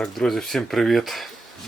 Так, друзі, всім привіт.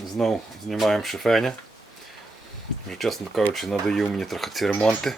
Знову знімаємо шифеня. Вже чесно кажучи, надоїв мені трохи ці ремонти.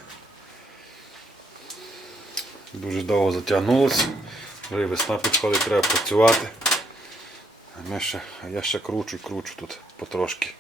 Дуже довго затягнулося. Вже і весна підходить, треба працювати. А Ми ще, я ще кручу і кручу тут потрошки.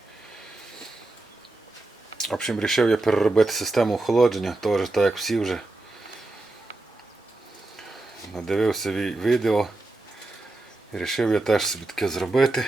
В общем, вирішив я переробити систему охолодження, теж так як всі вже. Надивився ві- відео. І вирішив я теж собі таке зробити.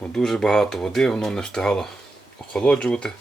Бо дуже багато води, воно не встигало охолоджувати.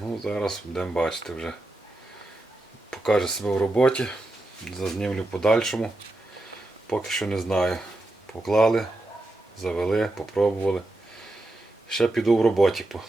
Ну, зараз будемо бачити вже. Покаже себе в роботі. Зазнімлю подальшому. Поки що не знаю. Поклали, завели, попробували. Ще піду в роботі. по-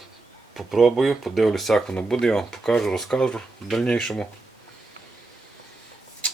Попробую, подивлюся, як воно буде, я вам покажу, розкажу в дальнішому.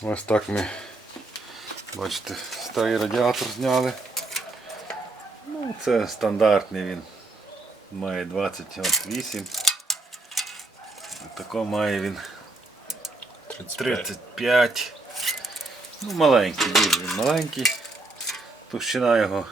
Ось так ми Бачите, старий радіатор зняли. Ну, це стандартний він. Має 28. Тако має він 35. Ну, маленький, дуже він маленький. Товщина його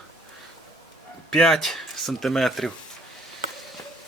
5 сантиметрів.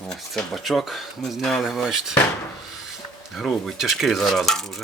Ось це бачок ми зняли, бачите. Грубий, тяжкий зараза дуже.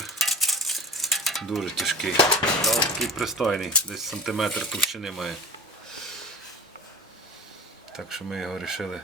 Дуже тяжкий. Але такий пристойний, десь сантиметр товщини має. Так що ми його вирішили.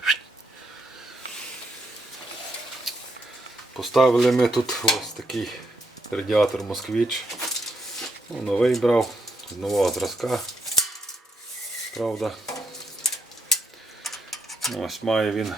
Поставили ми тут ось такий радіатор Москвич. Ну, новий брав, з нового зразка. Правда. Ось має він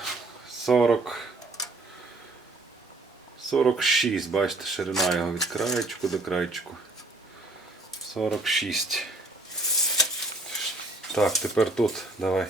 40. 46, бачите, ширина його від краєчку до краєчку. 46. Так, тепер тут давай.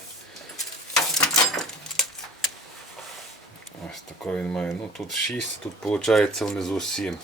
Ось такий він має. Ну тут 6, тут виходить внизу 7.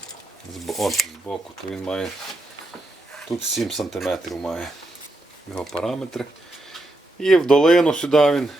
Зб- От збоку, то він має. Тут 7 см має його параметри. І в долину сюди він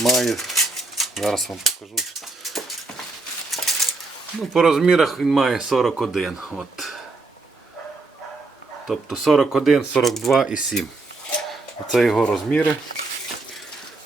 має. Зараз вам покажу. Ну, по розмірах він має 41. От. Тобто 41, 42 і 7. Оце його розміри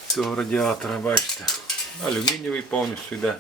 цього радіатора, бачите. Алюмінієвий повністю йде.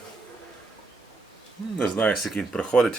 Ну, Не знаю, скільки він проходить.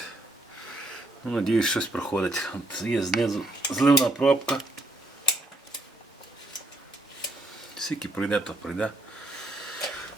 Ну, Надіюсь, щось проходить. От є знизу зливна пробка. Скільки пройде, то пройде.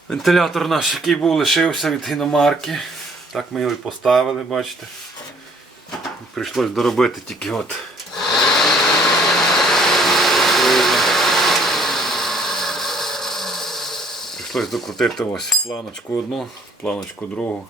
Вентилятор наш, який був, лишився від іномарки. Так ми його і поставили, бачите. Прийшлось доробити тільки от. Прийшлось докрутити ось планочку одну, планочку другу.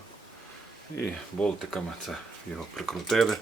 І болтиками це його прикрутили.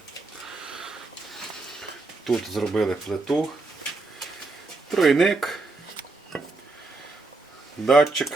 Тут зробили плиту, тройник, датчик.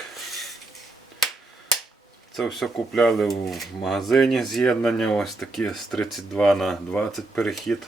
Це все купляли у магазині з'єднання, ось такі з 32 на 20 перехід.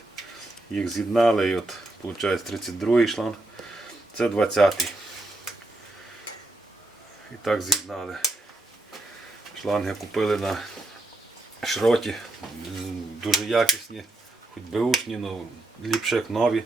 Їх з'єднали і от виходить 32 шланг. Це 20-й. І так з'єднали. Шланги купили на шроті. Дуже якісні, хоч беушні, але ліпше як нові.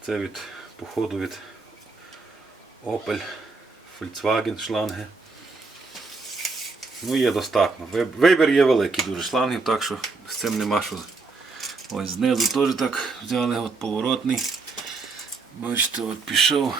Це від походу від Opel Volkswagen шланги. Ну, є достатньо. Вибір є великий дуже шлангів, так що з цим нема що. Ось знизу теж так взяли от поворотний. Бачите, от пішов.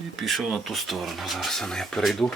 І пішов на ту сторону. Зараз я перейду.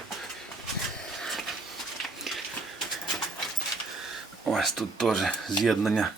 Ось тут теж з'єднання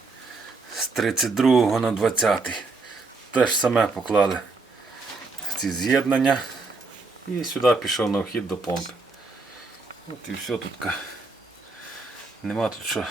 з 32 на 20. Теж саме поклали ці з'єднання. І сюди пішов на вхід до помпи. От і все тут. Нема тут що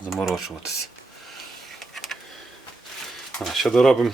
заморочуватися. Ще доробимо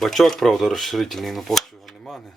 бачок, правда, розширительний, ну поки його нема. Не.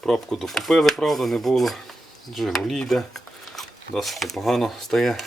Пробку докупили, правда, не було. Жигулі йде. Досить непогано стає.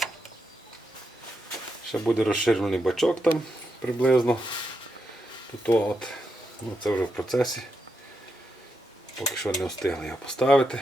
Ще буде розширений бачок там приблизно. Тут от, ну це вже в процесі. Поки що не встигли його поставити.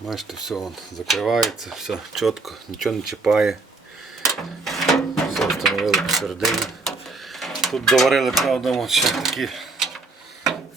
Бачите, все вон, закривається, все чітко, нічого не чіпає. Все встановили посередині. Тут доварили, правда, ще такі.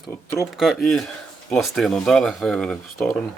Тут трубка і пластину дали, вивели в сторону.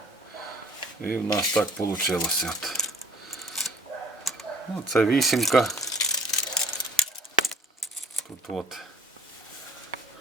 І в нас так вийшло. От. Ну, це вісімка. Тут от.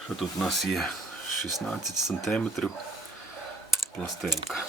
Що тут у нас є? 16 сантиметрів пластинка.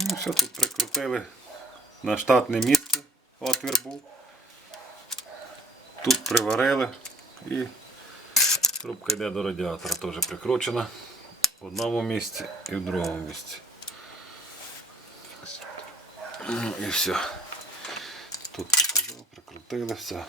Ну, все тут прикрутили на штатне місце, отвір був. Тут приварили і трубка йде до радіатора, теж прикручена в одному місці і в другому місці. Ну і все. Тут покажу, прикрутили все.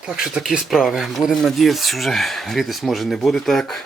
Так що такі справи. Будемо надіятися, що вже грітись може не буде так.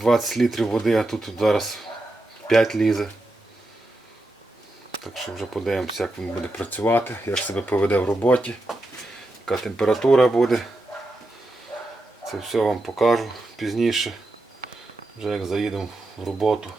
20 літрів води, а тут зараз 5 лізе. Так що вже подивимося, як він буде працювати, як себе поведе в роботі, яка температура буде. Це все вам покажу пізніше, вже як заїдемо в роботу.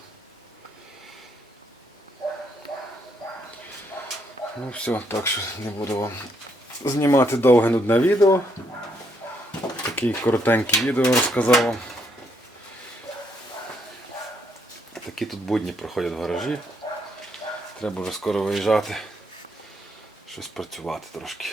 Ну все, так що не буду вам знімати довге нудне відео. Такі коротенькі відео розказав вам. Такі тут будні проходять в гаражі. Треба вже скоро виїжджати. Щось працювати трошки.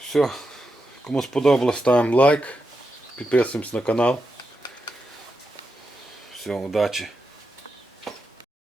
Все. Кому сподобалось, ставимо лайк. Підписуємось на канал. Все, удачі.